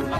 Ne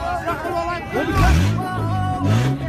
oldu?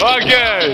okay.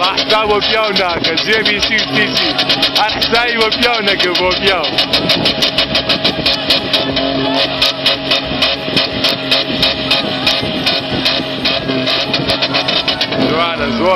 Asta łopiona, ziemi się tyczy. Asta i łopiona, go łopiona.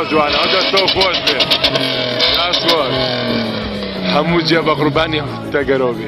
زوا جوانا هذا تو فوز يا سوار حمود جاب قرباني تقروبي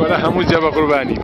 ولا حمود جاب قرباني والله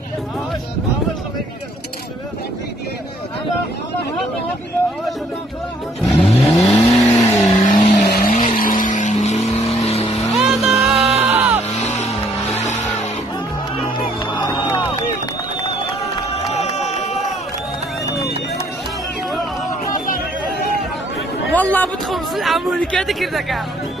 Hamburger de cara?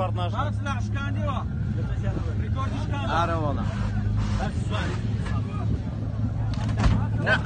бар наш. Бацлах шкандио. Прикорди шкандио. Аравона. Да,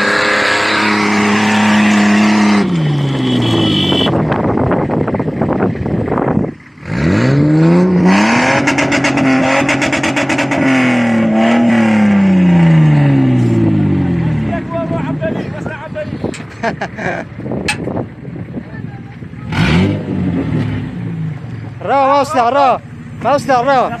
راه راه وصل راه ما وصل راه.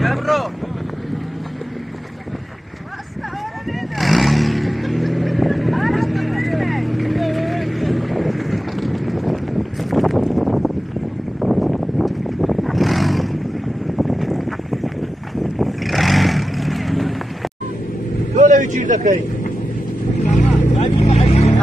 لا برو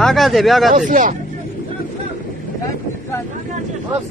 拿杆子，不要杆。老师啊，老师。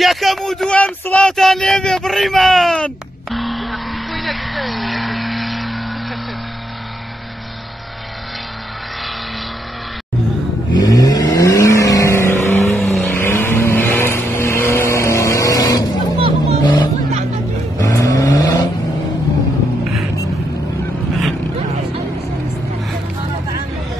یەکەم و دووەم سڵاوتان لێبێ بڕیمان!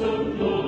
Lord.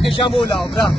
هذيك شاموله برا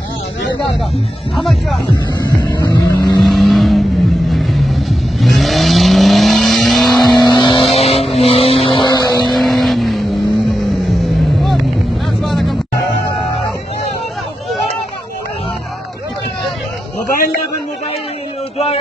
موبايل لبن موبايل ودواء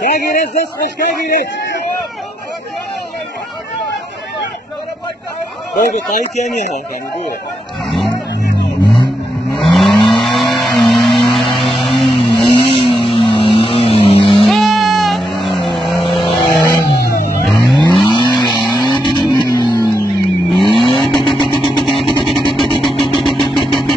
كاجرس بس خش كاجرس 我这白天也很残酷。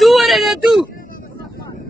لا دو ولا لا دو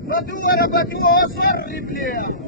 بدور بدور صر بليه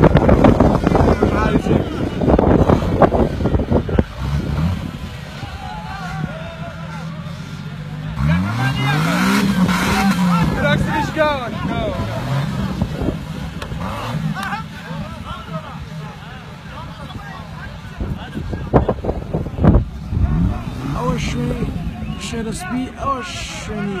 شێرسبی ئەو شوێنی.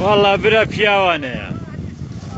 وەڵا برە پیاوانەیە.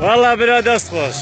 وەڵا برا دەست خۆش